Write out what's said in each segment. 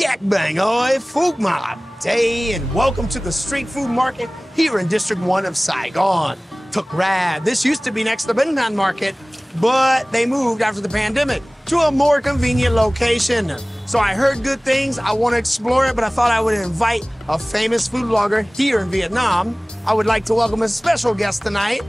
Bạn ơi, Phúc Mop Day and welcome to the street food market here in District 1 of Saigon. Thật ra, this used to be next to the Binh Thanh Market, but they moved after the pandemic to a more convenient location. So I heard good things, I want to explore it, but I thought I would invite a famous food blogger here in Vietnam. I would like to welcome a special guest tonight,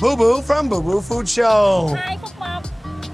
Boo Boo from Boo Boo Food Show. Phúc Mộc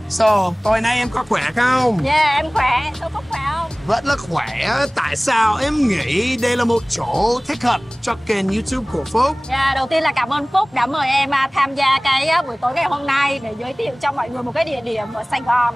So, tối nay em có khỏe không? Dạ em khỏe, số Phúc khỏe không? Rất là khỏe. Tại sao em nghĩ đây là một chỗ thích hợp cho kênh YouTube của Phúc? Dạ đầu tiên là cảm ơn Phúc đã mời em à, tham gia cái à, buổi tối ngày hôm nay để giới thiệu cho mọi người một cái địa điểm ở Sài Gòn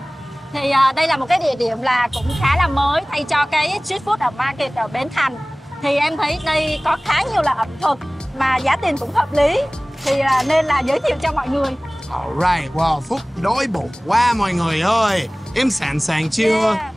thì à, đây là một cái địa điểm là cũng khá là mới thay cho cái street food ở market ở Bến Thành thì em thấy đây có khá nhiều là ẩm thực mà giá tiền cũng hợp lý thì là nên là giới thiệu cho mọi người Alright, wow, Phúc đói bụng quá mọi người ơi. Em sẵn sàng chưa? Yeah.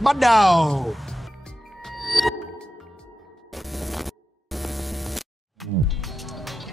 Bắt đầu.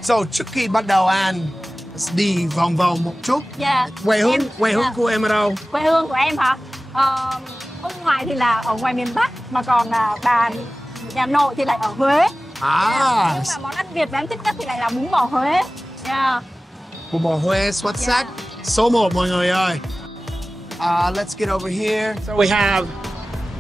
So, trước khi bắt đầu ăn, đi vòng vòng một chút. Dạ. Quê hương, Em- quê hương dạ. của em ở đâu? quê hương của em hả ờ, ông ngoại thì là ở ngoài miền Bắc mà còn là bà nhà nội thì lại ở Huế À, nhưng mà món ăn Việt mà em thích nhất thì lại là bún bò Huế yeah. Bún bò Huế xuất sắc. Số 1 mọi người ơi. Uh, let's get over here. So we have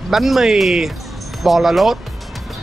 bánh mì bò là lốt,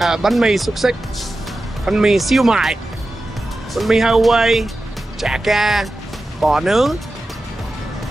à, bánh mì xúc xích, bánh mì siêu mại, bánh mì Hawaii, chả ca, bò nướng.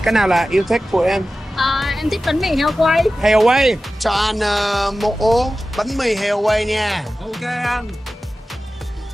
Cái nào là yêu thích của em? à, em thích bánh mì heo quay Hawaii. Cho ăn uh, một ổ bánh mì Hawaii nha. Ok anh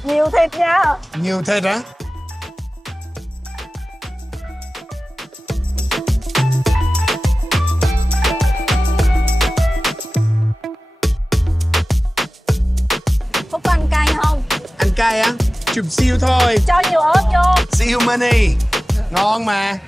nhiều thịt nha Nhiều thịt hả? Cay á? Chụp siêu thôi. cho nhiều ớt vô Siêu mini. Ngon mà.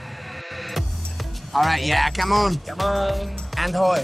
Alright, yeah, come on. cảm ơn Ăn thôi.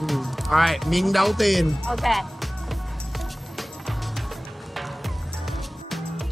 Mm. Alright, miếng đầu tiên. ok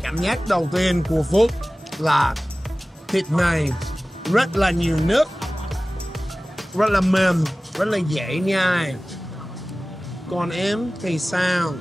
Cảm giác đầu tiên của Phúc là thịt này rất là nhiều nước, rất là mềm, rất là dễ nhai. Còn em thì sao?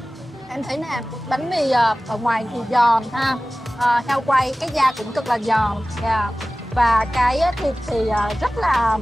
Em thấy nè bánh mì ờ, ở ngoài thì giòn ha Ờ, heo quay cái da cũng cực là giòn yeah. và cái ờ, thịt thì rất là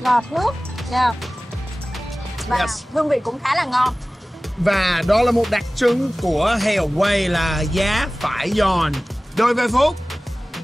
ngọt nước yeah. và Yes. hương vị cũng khá là ngon Và đó là một đặc trưng của heo quay là giá phải giòn. Đối với Phúc,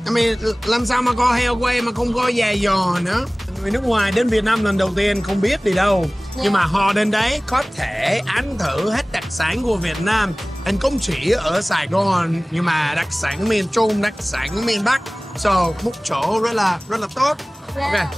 I mean, làm sao mà có heo quay mà không có da giòn nữa? Người nước ngoài đến Việt Nam lần đầu tiên không biết đi đâu. Nhưng mà họ đến đấy có thể ăn thử hết đặc sản của Việt Nam. Anh không chỉ ở Sài Gòn nhưng mà đặc sản miền Trung, đặc sản miền Bắc. So, một chỗ rất là rất là tốt. Yeah. Ok.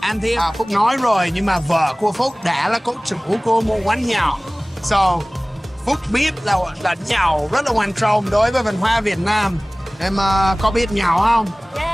Anh thì à, Phúc nói rồi nhưng mà vợ của Phúc đã là cô chủ của một quán nhậu. So, Phúc biết là là nhậu rất là quan trọng đối với văn hóa Việt Nam. Em ờ, có biết nhậu không? Yeah,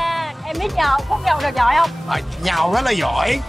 em biết nhậu, Phúc nhậu được giỏi không? Ờ, nhậu rất là giỏi.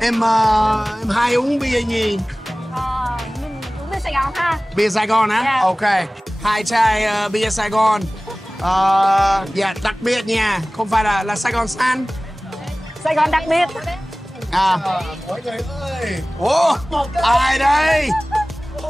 Em ờ, em hay uống bia gì? Ờ, mình uống bên Sài Gòn ha Bia Sài Gòn á? Dạ. Ok. Hai chai ờ, bia Sài Gòn. Ờ, dạ đặc biệt nha, không phải là là Sài Gòn San. Sài Gòn đặc biệt À. Mọi người ơi. Ủa, ai đây?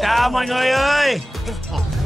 Chào mọi người ơi.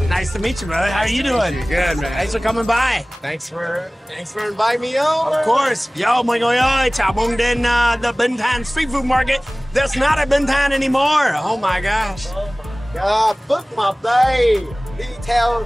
Nice to meet you, brother. How are you doing? Good, man. Thanks for coming by. thanks for thanks for inviting me over Of course. Yo, mọi người ơi, chào mừng đến uh, the Binh Thanh Street Food Market. That's not a Binh Thanh anymore. Oh my gosh. Oh yeah, phước mập đây đi theo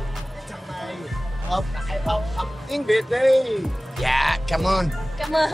thằng này học học học tiếng việt đi Yeah, come on. Cảm ơn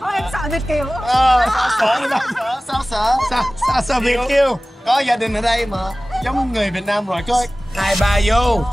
Thôi em sợ Việt Kiều ờ sao sợ sao sợ sao sợ Sao, sao, sao Việt kêu? có gia đình ở đây mà giống người việt nam rồi coi Hai ba vô.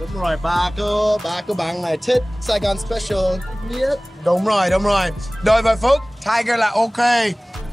đúng rồi ba cô ba cô bạn này thích Saigon Special nhất Đúng rồi, đúng rồi. Đối với Phúc, Tiger là ok.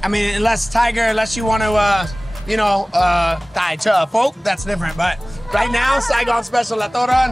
I mean, unless Tiger, unless you want to, uh, you know, uh, tài trợ Phúc, that's different. But right now, Saigon Special là tốt hơn.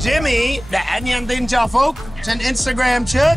Jimmy đã nhắn tin cho Phúc trên Instagram trước.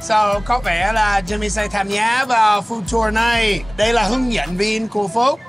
So, có vẻ là Jimmy sẽ tham gia vào food tour này. Đây là hướng dẫn viên của Phúc.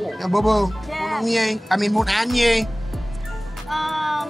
Yeah, boo boo. Yeah. Muốn ăn gì? I mean, muốn ăn gì? Ờ,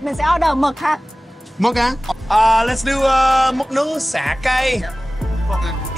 Mình sẽ order mực ha Mực á? Uh, let's do uh, mực nướng xả cây.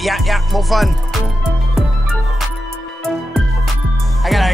Dạ, dạ, một phần.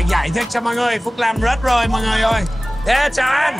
giải thích cho mọi người Phúc làm rất rồi mọi người ơi Yeah, chào anh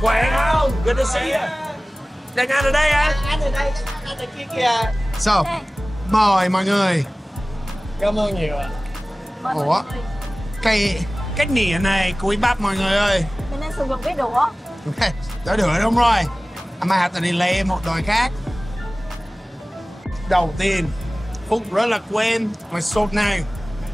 Khỏe không? Good to see you Đang ăn ở đây á? Anh ở đây, anh ở kia kìa. So, Đây, mời mọi người Cảm ơn nhiều ạ. Ủa? Cái cái nĩa này cúi bắp mọi người ơi Mình nên sử dụng cái đũa. Đỡ được đúng rồi might have to delay một đồi khác Đầu tiên Phúc rất là quen với sốt này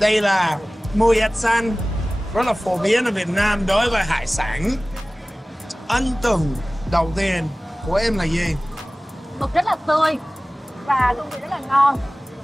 Đây là mùi ếch xanh Rất là phổ biến ở Việt Nam đối với hải sản Ấn tượng đầu tiên của em là gì? Mực rất là tươi và hương vị rất là ngon.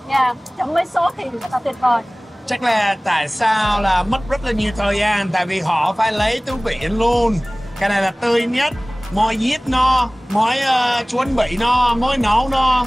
Yeah. Chấm với sốt thì rất là tuyệt vời. Chắc là tại sao là mất rất là nhiều thời gian Tại vì họ phải lấy từ biển luôn Cái này là tươi nhất Mỗi giết nó Mỗi uh, chuẩn bị nó Mỗi nấu nó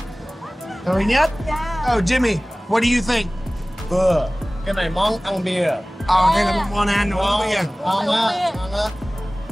Tươi nhất Yeah. Oh Jimmy, what do you think? Vừa. Cái này món ăn bia. Ờ, đây là món ăn đúng Ngon, không bây giờ? ngon á, ngon á.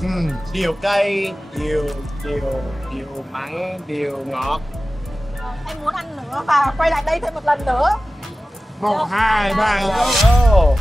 Ừ. Điều cay, điều, điều, điều mặn, điều ngọt. Em muốn ăn nữa và quay lại đây thêm một lần nữa. Một, hai, ba, Oh.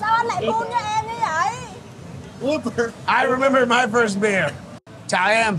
Sao anh lại buông cho em như vậy? I remember my first beer. Chào em.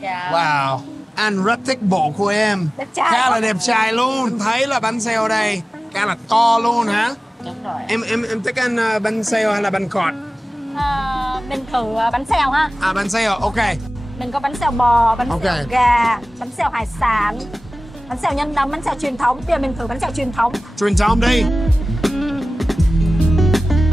Dạ. Wow. Anh rất thích bộ của em. Đẹp trai Khá là đẹp trai luôn. Thấy là bánh xèo đây. Khá là to luôn hả? Đúng rồi. Em em em thích ăn uh, bánh xèo hay là bánh cọt? À, mình thử à, bánh xèo ha. À bánh xèo, ok. Mình có bánh xèo bò, bánh Ok. xèo gà, bánh xèo hải sản, bánh xèo nhân nấm, bánh xèo truyền thống. Bây giờ mình thử bánh xèo truyền thống. Truyền thống đi.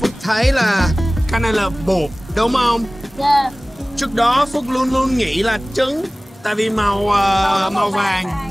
Phúc thấy là cái này là bột đúng không? Yeah. Trước đó Phúc luôn luôn nghĩ là trứng Tại vì màu ờ, màu vàng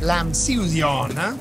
Làm siêu giòn á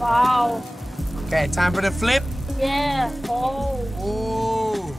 Wow. Okay, time for the flip Yeah. Oh. oh.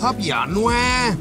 Hấp dẫn quá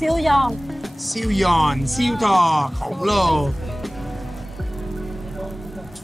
Siêu giòn. Siêu giòn, siêu to, khổng lồ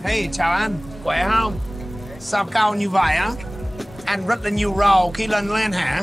Hey, chào anh, khỏe không? Sao cao như vậy á? Ăn rất là nhiều rau khi lên lên hả?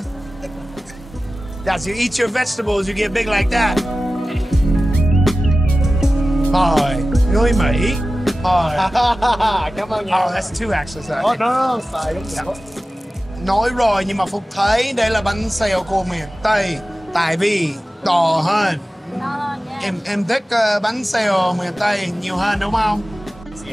As you eat your vegetables, you get big like that. Mời, người Mỹ. Mời. Cảm ơn nhiều. Oh, that's two actually. Sorry. Oh, no, đúng rồi. Nói rồi nhưng mà Phúc thấy đây là bánh xèo của miền Tây Tại vì to hơn yeah. Em em thích uh, bánh xèo miền Tây nhiều hơn đúng không?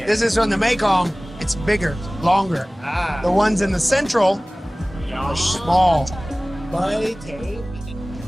This is from the Mekong. It's bigger, longer. À, The ones in the central are small.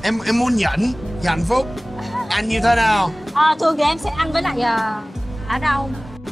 Em em muốn nhẫn, nhẫn Phúc. Ăn như thế nào? À, thường thì em sẽ ăn với lại à, lá rau.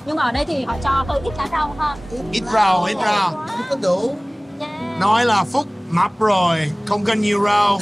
Nhưng mà ở đây thì họ cho hơi ít lá rau ha. Ít rau, ít rau. không có đủ. Yeah. Nói là Phúc mập rồi, không cần nhiều rau.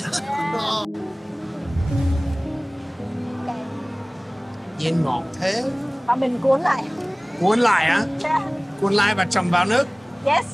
Nhìn ngọt thế. Và mình cuốn lại. Cuốn lại á? Yeah. Cuốn lại và chầm vào nước. Yes.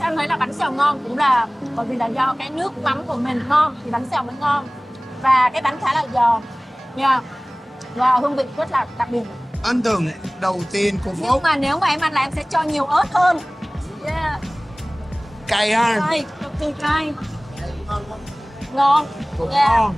Em thấy là bánh xèo ngon cũng là bởi vì là do cái nước mắm của mình ngon thì bánh xèo mới ngon. Và cái bánh khá là giòn. Nha. Và hương vị rất là đặc biệt. Ấn tượng đầu tiên của Nhưng Phúc mà nếu mà em ăn là em sẽ cho nhiều ớt hơn. Yeah. cay hơn. Cay, cực kỳ cay. Ngon. Cũng Yeah. ngon.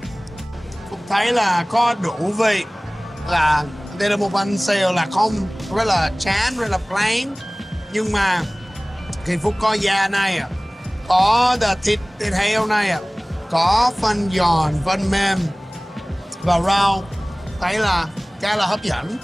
Phúc thấy là có đủ vị là đây là một bánh xèo là không rất là chán rất là plain nhưng mà khi Phúc có da này à, có the thịt thịt heo này à, có phần giòn phần mềm và rau thấy là khá là hấp dẫn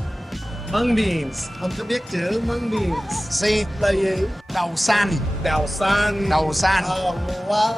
Mung beans. Không có biết chữ mung beans. si Là gì? đầu xanh Đào xanh. đầu xanh Oh, wow.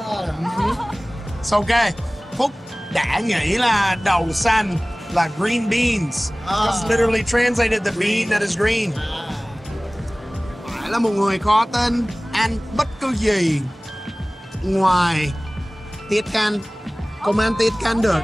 So, ok Phúc đã nghĩ là đầu xanh là green beans À. Just literally translated the bean that is green Phải là một người có tên ăn bất cứ gì ngoài tiết canh Không ăn tiết canh được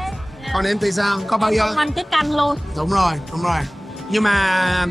Còn em thì sao? Có bao giờ? Không ăn tiết canh luôn. Đúng rồi, đúng rồi nhưng mà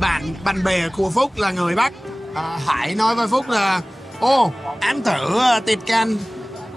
bạn bạn bè của Phúc là người Bắc à, Hải nói với Phúc là Ô, ăn thử ờ, thịt canh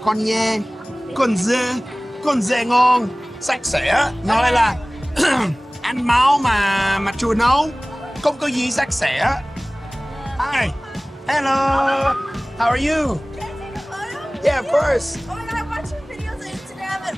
Con nhê Con dê Con dê ngon Sạch sẽ Nói là Ăn máu mà mà chua nấu Không có gì sạch sẽ Hi Hello How are you? Yeah, of course.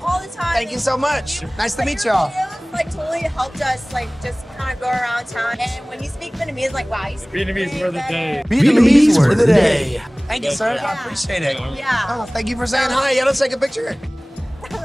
All the time. Thank you so much. Nice to meet y'all. Videos, like totally helped us like just kind of go around town. And when you speak Vietnamese, like wow, you speak Vietnamese word of the day. Vietnamese word of the day. Thank you, sir. I appreciate it. Yeah. Oh, thank you for saying hi. Yeah, let's take a picture.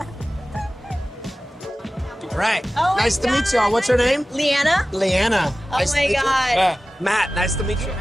Right. Oh nice to meet y'all. What's your name? Leanna. Leanna. Oh Nice to my meet you. Uh, Matt, nice to meet you.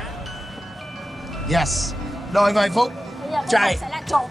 Yes. Rồi vậy Phúc, bây giờ Trai. cái này sẽ là trộn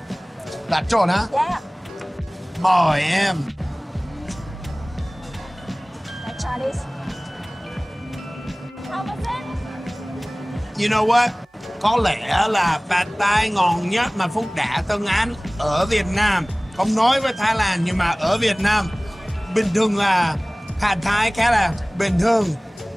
đặt trộn hả? yeah Mời em. let's try this how was it You know what? Có lẽ là pad thai ngon nhất mà Phúc đã từng ăn ở Việt Nam. Không nói với Thái Lan nhưng mà ở Việt Nam bình thường là pad thai khá là bình thường.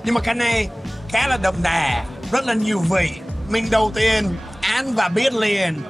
Nhưng mà cái này khá là đậm đà, rất là nhiều vị. Mình đầu tiên ăn và biết liền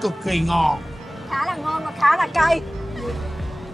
cực kỳ ngon. khá là ngon và khá là cay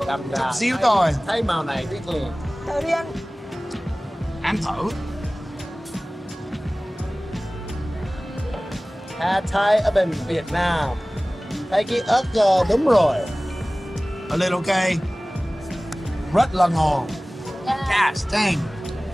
Đậm đà. Xíu thôi, Thấy màu này biết liền. tự nhiên ăn thử. Pad Thai ở bên Việt Nam. Thấy cái ớt ờ, đúng rồi. A little okay. Rất là ngon. yeah. Gosh dang.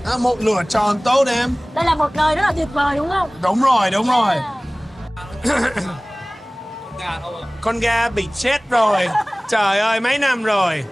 Đó, một lửa tròn tốt em. đây là một nơi rất là tuyệt vời đúng không Đúng rồi, đúng rồi. Yeah. Con gà bị chết rồi. Trời ơi, mấy năm rồi.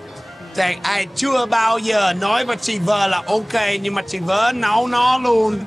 Thì ai chưa bao giờ nói với chị vợ là ok nhưng mà chị vợ nấu nó luôn.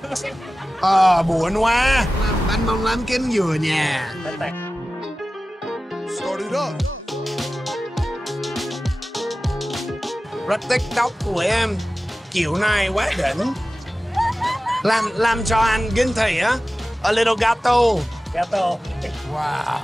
Ờ, buồn quá. Bánh bông lắm kính vừa nhà. Start it up. Rất tiktok của em. Kiểu này quá đỉnh. Làm làm cho anh kinh thị á. A little gato. Gato. Wow.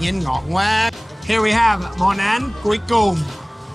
Nhìn ngọt quá. Here we have món ăn cuối cùng.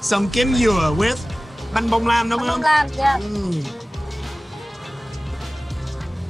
Sâm kim dừa with bánh bông lan đúng Bông không? lan yeah. Mm.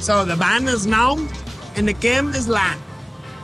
So the bánh is nóng and the kim is lạnh.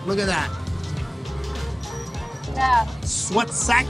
Look at that. Yeah. Xuất sắc.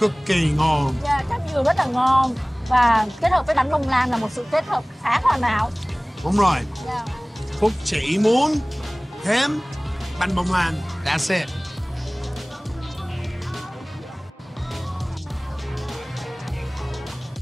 Cực kỳ ngon. Yeah, cám dừa rất là ngon và kết hợp với bánh bông lan là một sự kết hợp khá hoàn hảo Đúng rồi. yeah. Phúc chỉ muốn thêm bánh bông lan. That's it.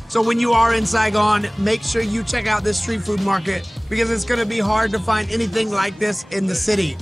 So when you are in Saigon, make sure you check out this street food market because it's going to be hard to find anything like this in the city.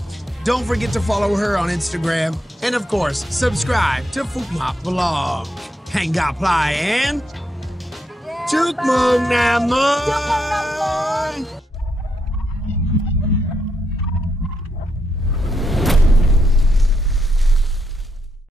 Don't forget to follow her on Instagram and of course, subscribe to Mop Vlog. Hang Ply and mới. Mừng năm